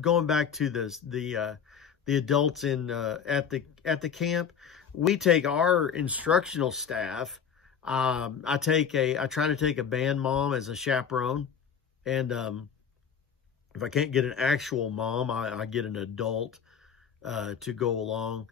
going back to the the uh, the adults in uh, at the at the camp, we take our instructional staff. Um, I take a I try to take a band mom as a chaperone, and um, if I can't get an actual mom, I, I get an adult uh, to go along,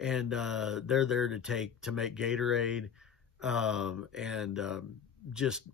and uh, they're there to take to make Gatorade, um, and um, just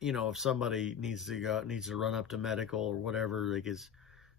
you know if somebody needs to go needs to run up to medical or whatever, they can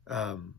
um,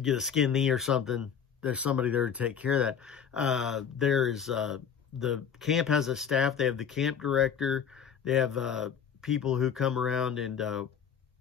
get a skin knee or something. There's somebody there to take care of that. Uh, there is uh, the camp has a staff. They have the camp director. They have uh, people who come around and uh,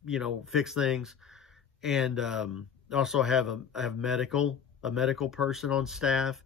you know fix things, and um, also have a have medical a medical person on staff.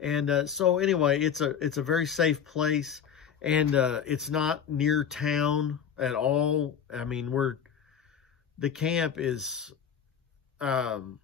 And uh, so anyway, it's a it's a very safe place, and uh, it's not near town at all. I mean, we're the camp is um,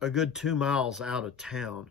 a good two miles out of town.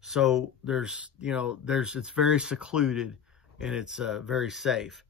So there's, you know, there's, it's very secluded and it's uh, very safe.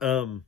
Um,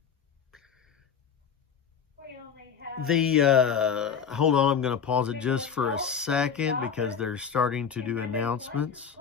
the, uh, hold on, I'm going to pause it just for a second because they're starting to do announcements.